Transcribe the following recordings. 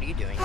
What are you doing?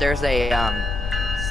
There's a um,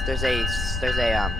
there's a there's a um,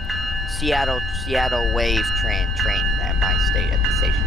Seattle Seattle Wave train train at my state at the station.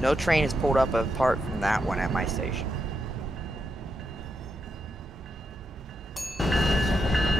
No train is pulled up apart from that one at my station.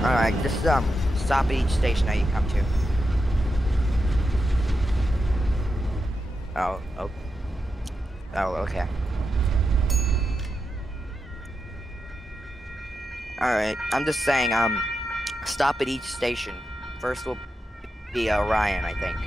Alright, just um stop at each station that you come to. Oh, oh. Oh, okay. Alright, I'm just saying, um, stop at each station. First will be Orion, I think.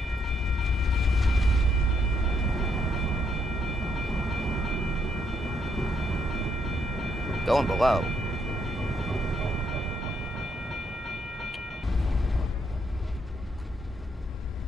Going below.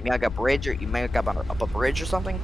You mean like a bridge, or you mean like up, on, up a bridge or something?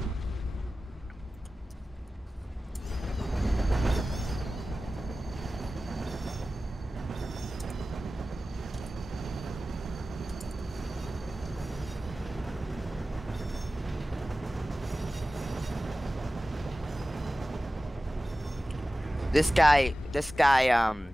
This guy, this guy, um,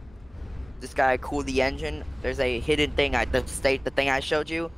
this guy cool the engine. There's a hidden thing I the state the thing I showed you.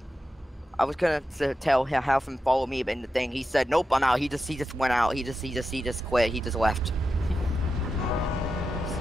I was gonna tell him have him follow me, but in the thing he said nope. I'm out. He just he just went out. He just he just he just quit. He just left.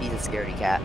He's a scaredy cat.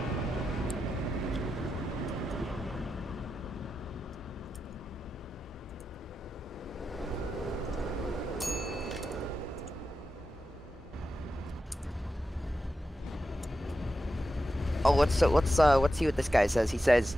Oh, let's uh, let's uh let's see what this guy says. He says,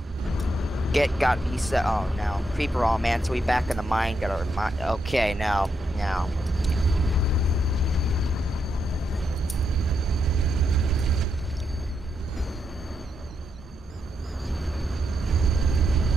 "Get got." He said, "Oh no creeper all man." So we back in the mine. Got our mine. Okay, now now.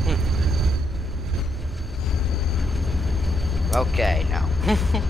Hmm. Okay, now.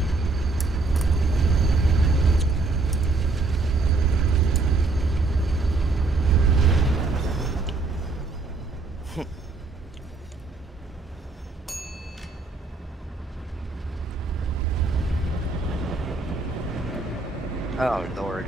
Oh lord.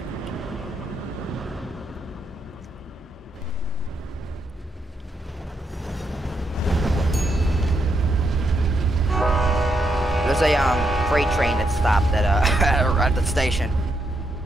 There's a um freight train that stopped at uh at the station.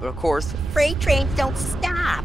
But of course, freight trains don't stop.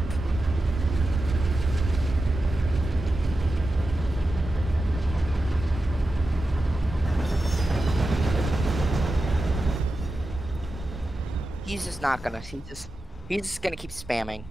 He's not gonna. He just. He's just gonna keep spamming.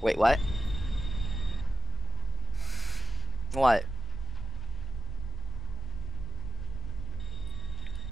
Wait, what? What?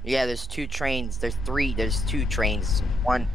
Yeah, there's two trains. There's three. There's two trains. One.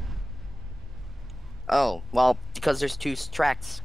Oh, well, because there's two tracks.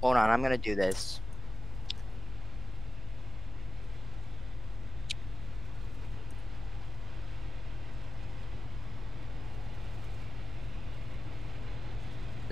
Hold on, I'm gonna do this.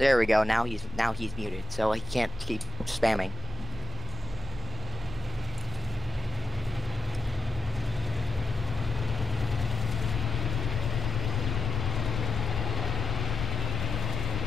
There we go. Now he's now he's muted, so he can't keep spamming.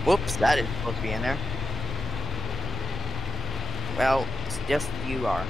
Whoops, that is supposed to be in there. Well, it's just you are.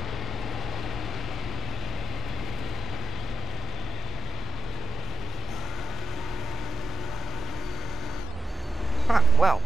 Huh, well.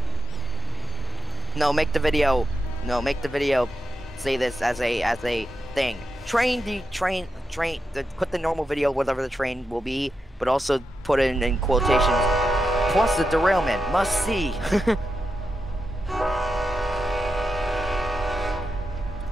No, make the video. No, make the video. Say this as a as a thing. Train the train train. The, put the normal video, whatever the train will be, but also put it in, in quotations. Plus the derailment. Must see.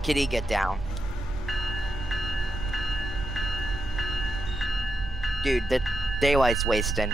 Kitty, get down. Dude, the daylight's wasting.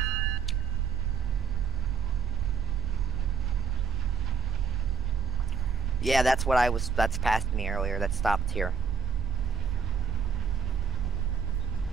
Yeah, that's what I was. That's past me earlier. That stopped here.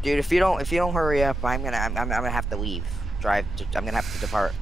Dude, if you don't if you don't hurry up, I'm gonna I'm, I'm, gonna have to leave. Drive. I'm gonna have to depart.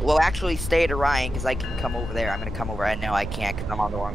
Well, actually, stay at Orion because I can come over there. I'm gonna come over. I know I can't because I'm on the wrong.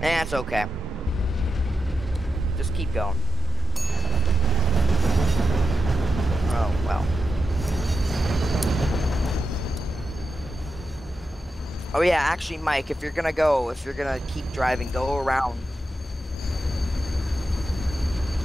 That's okay. Just keep going. Oh well. Oh yeah, actually, Mike, if you're gonna go, if you're gonna keep driving, go around.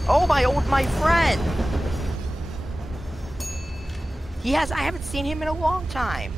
Oh my old my friend. He has. I haven't seen him in a long time.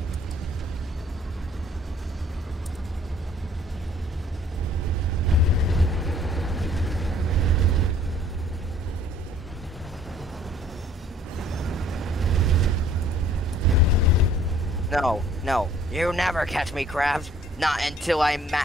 No, no, you never catch me, Krabs. Not until I ma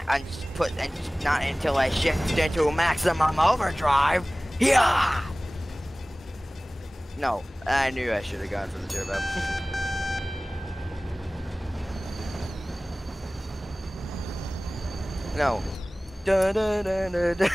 put, and not until I shift into maximum overdrive. Yeah. No, I knew I should have gone for the turbo. no. Da da da.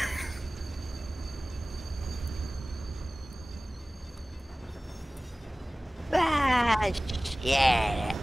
ah, yeah,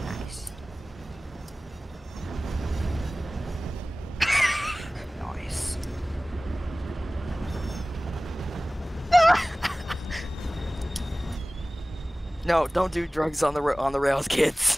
no, don't do drugs on the on the rails, kids.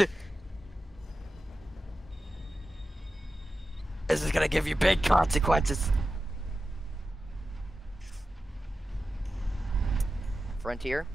this is gonna give you big consequences. Frontier.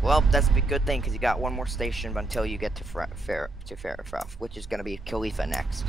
Well, that's a good thing because you got one more station until you get to Fer Fer to Fairfuff, which is gonna be Khalifa next.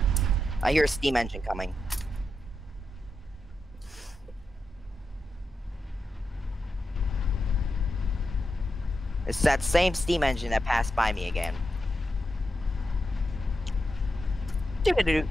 I hear a steam engine coming. It's that same steam engine that passed by me again. Do do do.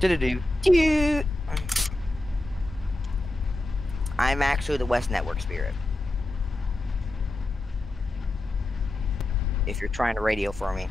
Do do do. I'm actually the West Network Spirit. If you're trying to radio for me.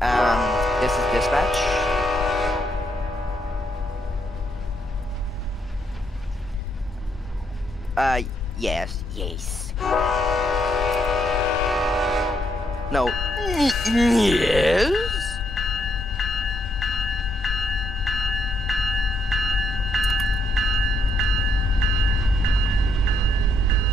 Um, this is dispatch. Uh, yes, yes. No. Yes?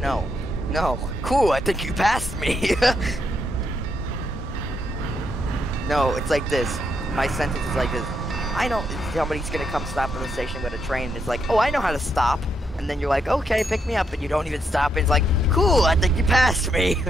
No. No. Cool, I think you passed me. no, it's like this. My sentence is like this. I know somebody's gonna come stop at the station with a train and it's like, oh, I know how to stop. And then you're like, okay, pick me up. And you don't even stop. And it's like, cool, I think you passed me.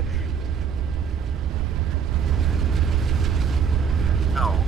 no.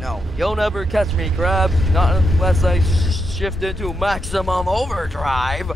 No. You'll never catch me, Crab. Not unless I sh shift into maximum overdrive.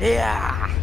Yeah.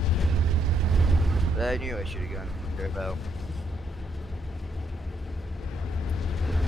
I knew I should have gone turbo.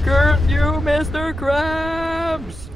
Curse you, Mr. Krabs!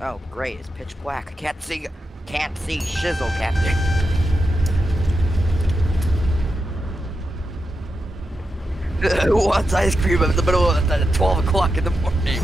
Oh, great, it's pitch black. Can't see, can't see shizzle, Captain. Who wants ice cream in the middle of the 12 o'clock in the morning?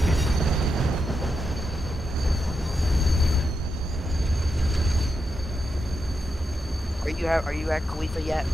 Are you are you at Khalifa yet?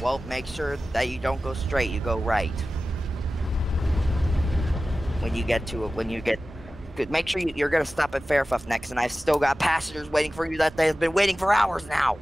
Well, make sure that you don't go straight. You go right. When you get to it, when you get, make sure you, are gonna stop at Fairfuff next. And I've still got passengers waiting for you that they've been waiting for hours now.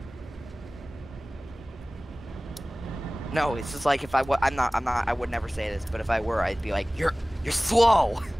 No, it's just like if I I'm not I'm not I would never say this, but if I were, I'd be like, you're you're slow.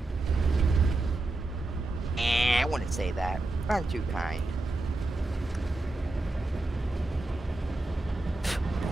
Eh, I wouldn't say that. I'm too kind.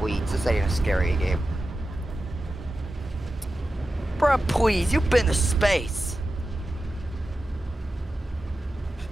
please. This ain't a scary game. Bruh, please, you've been to space.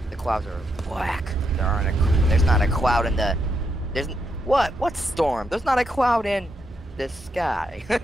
The clouds are black. There aren't a, there's not a cloud in the, there's, what? What storm? There's not a cloud in the sky.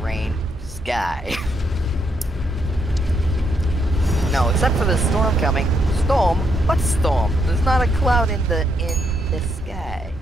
Rain, sky. no, except for the storm coming. Storm what storm? There's not a cloud in the in the sky.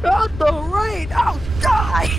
Not oh, the rain! I'll die!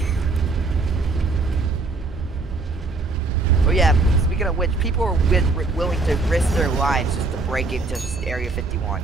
oh yeah, speaking of which, people are wi willing to risk their lives just to break into Area 51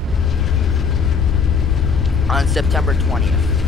on September 20th.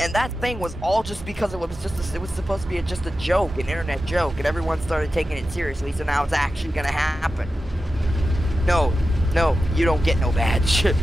And that thing was all just because it was just a, it was supposed to be a, just a joke, an internet joke, and everyone started taking it seriously. So now it's actually gonna happen. No, no, you don't get no badge.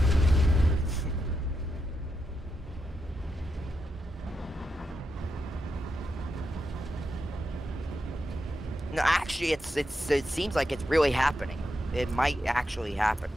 no, actually, it's it's it seems like it's really happening. It might actually happen.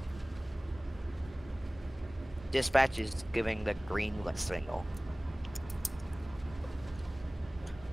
Dispatch is giving the green signal.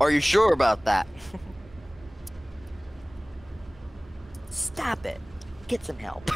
Are you sure about that? Stop it. Get some help.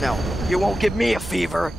no, you won't give me a fever.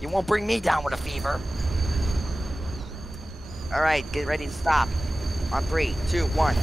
You won't bring me down with a fever. Alright, get ready to stop. On three, two, one.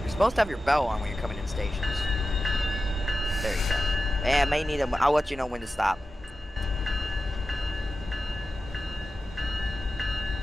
You're supposed to have your bell on when you're coming in stations. There you go. And I may need a. I'll let you know when to stop.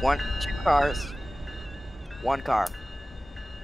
One, two cars. One car.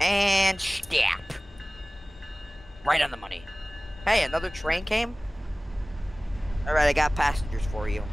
And stop. Right on the money. Hey, another train came? Alright, I got passengers for you.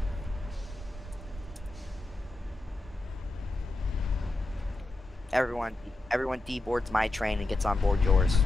Everyone, everyone deboards my train and gets on board yours.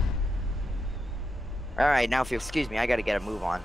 Alright, now if you excuse me, I gotta get a move on.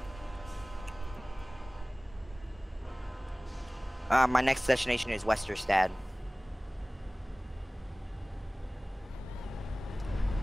Uh, my next destination is Westerstad.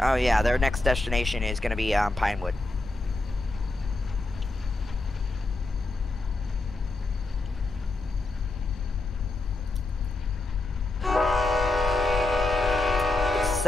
Oh yeah, their next destination is gonna be um, Pinewood.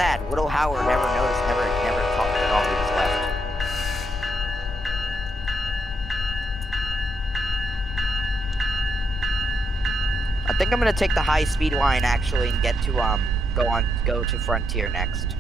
sad. Widow Howard I'm gonna take the high speed line actually and get to um go on go to Frontier next.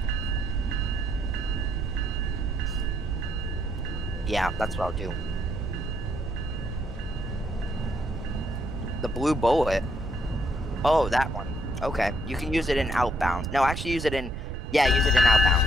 Yeah, that's what I'll do. The blue bullet. Oh, that one. Okay, you can use it in outbound. No, actually use it in yeah, use it in outbound.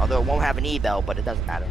Although it won't have an e-bell, but it doesn't matter.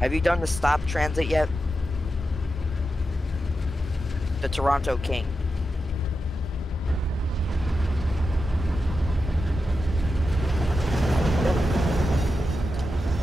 Have you done the stop transit yet? The Toronto King.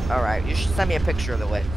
Alright, you should send me a picture of the list.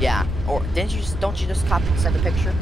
Yeah. Or didn't you don't you just copy and send a picture?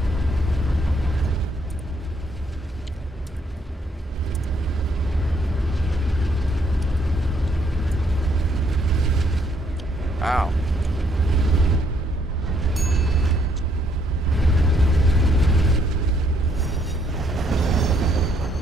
Oh.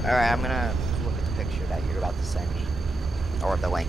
Alright, I'm gonna look at the picture that you're about to send me. Or the link.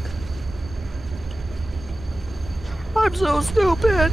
I'm so stupid!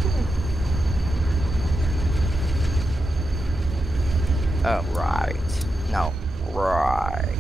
Oh, right. No, right.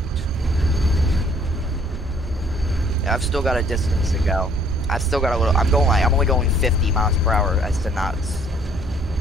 Yeah, I've still got a distance to go. I've still got a little, I'm going like, I'm only going 50 miles per hour as to not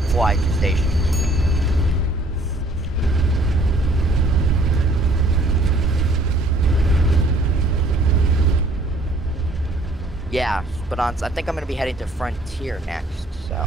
fly to station. Yeah, but on, I think I'm going to be heading to Frontier next, so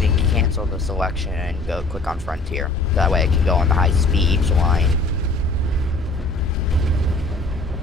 we can cancel the selection and go click on Frontier. That way I can go on the high speed line.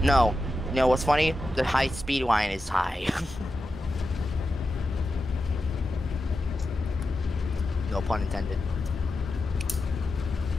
No. You know what's funny? The high speed line is high. no pun intended.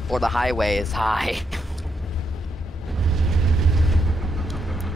Or the highway is high.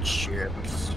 Chips.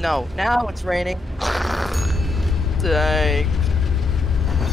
No, now it's raining. Thanks.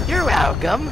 You're welcome.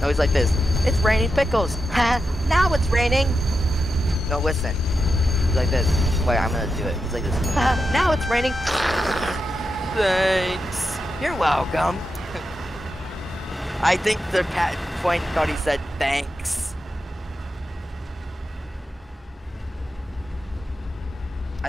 No, he's like this. It's raining pickles. Ha! now it's raining. No, listen. He's like this. Wait, I'm gonna do it. He's like this. Ha! now it's raining. Thanks. You're welcome. I think the cat point thought he said thanks.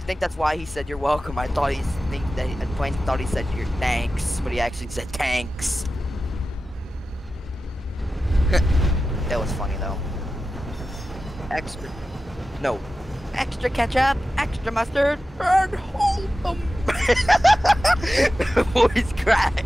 I think that's why he said you're welcome. I thought he think that he, thought he said your thanks, but he actually said thanks. that was funny though. Extra, no, extra ketchup, extra mustard, and hold them. Voice crack.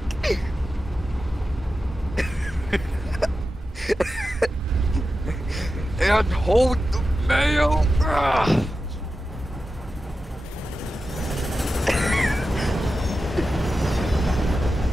and hold the mayo. Ugh.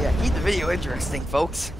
yeah, keep the video interesting, folks.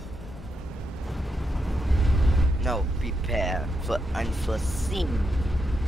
No, prepare for unforeseen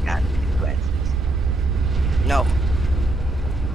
consequences. No.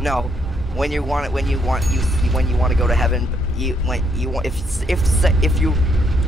No. When you want it, when you want you when you want to go to heaven, you when you want if if if you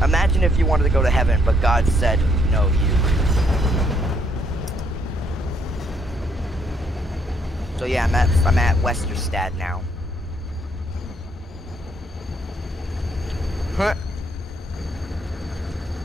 imagine if you wanted to go to heaven, but God said no, you. So yeah, I'm at I'm at Westerstad now. Huh?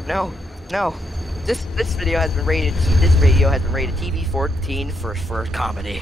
No, no. This this video has been rated. This video has been rated TV 14 for for comedy.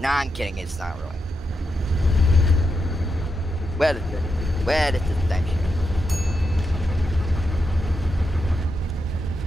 Nah, I'm kidding. It's not really. Where is it? Where is the section?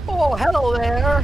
Oh, hello there.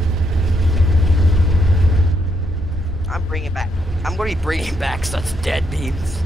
I'm bringing back. I'm going to be bringing back such dead memes.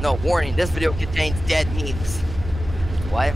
No, warning, this video contains dead memes. What?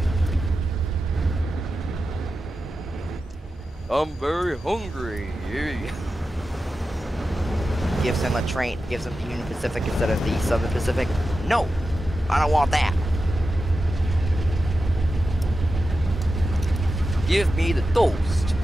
I'm very hungry. gives him a train, gives him the Union Pacific instead of the Southern Pacific. No, I don't want that. Give me the toast.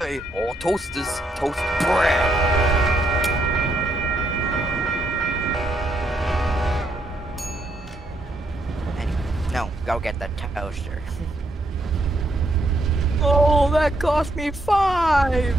Hey, all toasters toast bread. Go get the toaster. oh, that cost me five!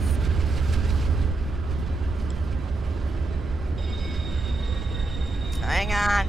Hang on.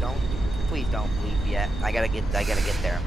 Don't, please don't leave yet. I gotta get, I gotta get there.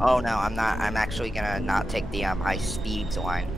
Oh no, I'm not, I'm actually gonna not take the um, high speeds line.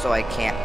So I can't.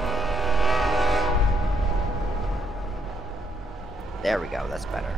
There we go, that's better.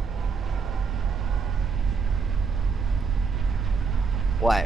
What?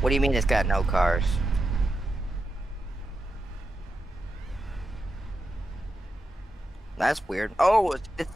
What do you mean it's got no cars? That's weird. Oh, it's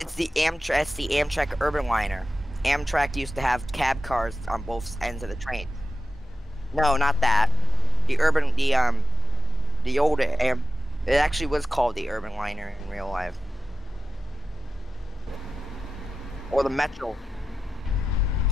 it's the Amtrak. It's the Amtrak Urban Liner. Amtrak used to have cab cars on both ends of the train. No, not that. The urban, the um, the old Am. It actually was called the Urban Liner in real life, or the Metro.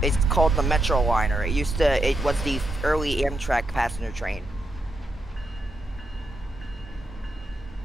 It's called the Metro Liner. It used to. It was the early Amtrak passenger train.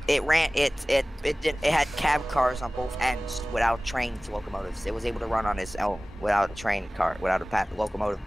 It ran it it it did it had cab cars on both ends without trains locomotives. It was able to run on its own without a train car without a locomotive.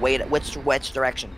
Wait, which which direction?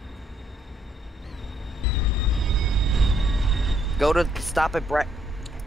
Go to stop at Brett.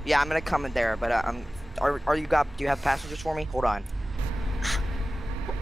Yeah, I'm gonna come in there, but uh, I'm. Are are you got? Do you have passengers for me? Hold on.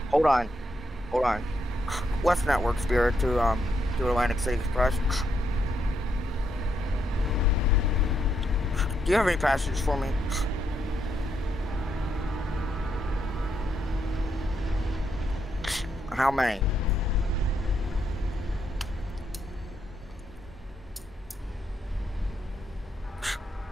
Hold on. Hold on. West Network Spirit to um to Atlantic City Express. Do you have any passengers for me? How many?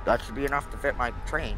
That should be enough to fit my train.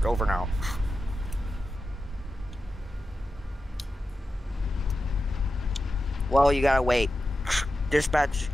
Go over now. Well, you gotta wait. Dispatch,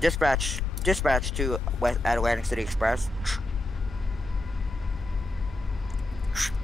dispatch, dispatch to West Atlantic City Express.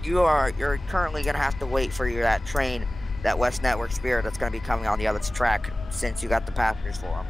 You are you're currently gonna have to wait for your that train, that West Network Spirit that's gonna be coming on the other track since you got the passengers for them.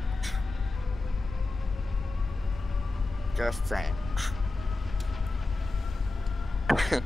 Just saying.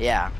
yeah.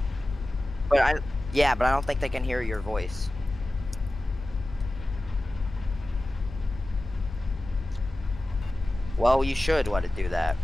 But I yeah, but I don't think they can hear your voice. Well, you should want to do that.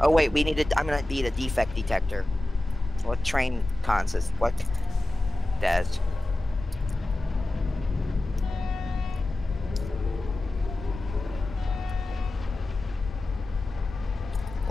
Oh wait, we need to. I'm gonna need a defect detector. What train consists? What? Des.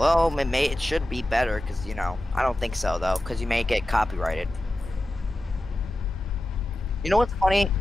Well, it may it should be better because you know I don't think so though because you may get copyrighted. You know what's funny?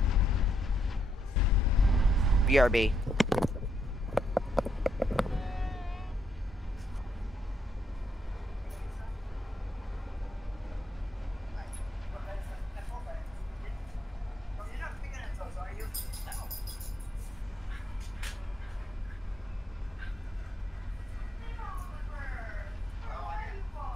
BRB.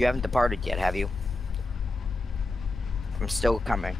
You haven't departed yet, have you? I'm still coming.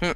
Hmm.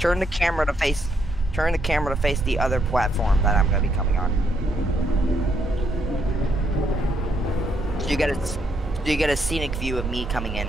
Turn the camera to face turn the camera to face the other platform that I'm gonna be coming on. So you get a you get a scenic view of me coming in.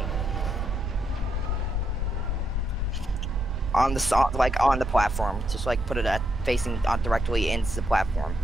On the like on the platform. Just like put it at facing uh, directly into the platform.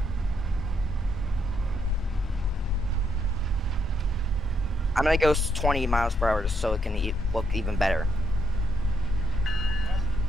I'm gonna go 20 miles per hour just so it can e look even better.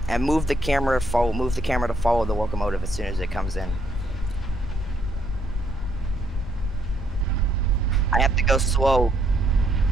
And move the camera follow move the camera to follow the locomotive as soon as it comes in. I have to go slow.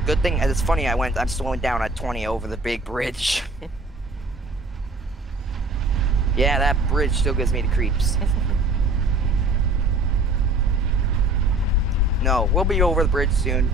Good thing it's funny I went I'm slowing down at 20 over the big bridge. Yeah, that bridge still gives me the creeps. no, we'll be over the bridge soon.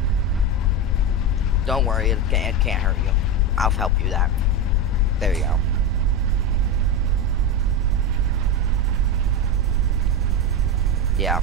Don't worry, it can't, it can't hurt you. I'll help you that. There you go. Yeah.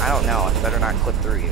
I don't know, I better not clip through you.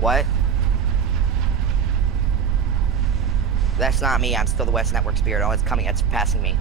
What? That's not me. I'm still the West Network Spirit. Oh, it's coming. It's passing me.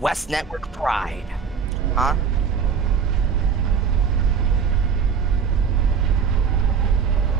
West Network Pride. Huh?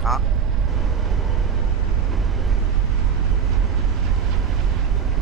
Huh?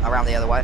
Around the other way?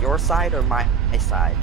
Your side or my side?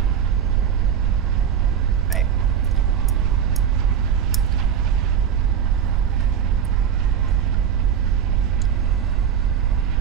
Right.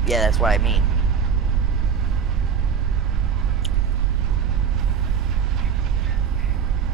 Yeah, that's what I mean.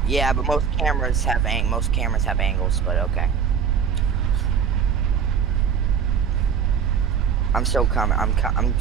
Yeah, but most cameras have ang most cameras have angles, but okay. I'm still coming. I'm I'm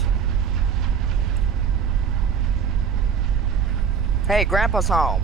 Hey, Grandpa's home.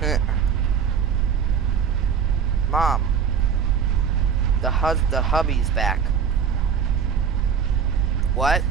Mom, the hus the hubby's back. What?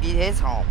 Beat his home.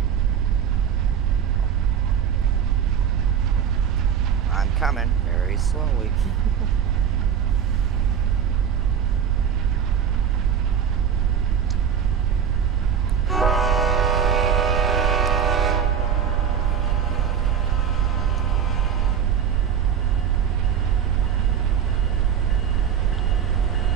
Coming very slowly.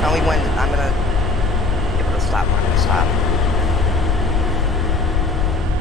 Tell me when I'm gonna be able to stop when I'm gonna stop.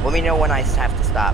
Let me know when I have to stop.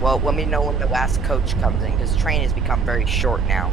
Well, let me know when the last coach comes in, because train has become very short now.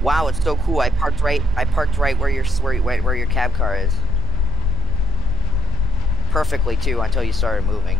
Wow, it's so cool. I parked right. I parked right where your where, where where your cab car is. Perfectly too, until you started moving.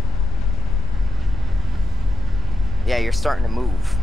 Yeah, you're starting to move.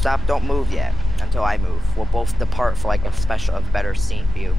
Stop, don't move yet until I move. We'll both depart for like a special, a better scene view.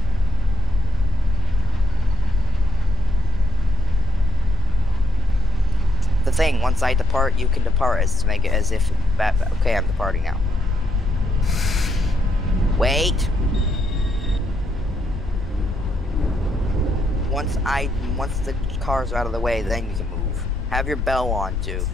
The thing, once I depart, you can depart as to make it as if, okay, I'm departing now. Wait. Once I, once the cars are out of the way, then you can move. Have your bell on too.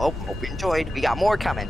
Yep. Oh, hope you enjoyed. We got more coming.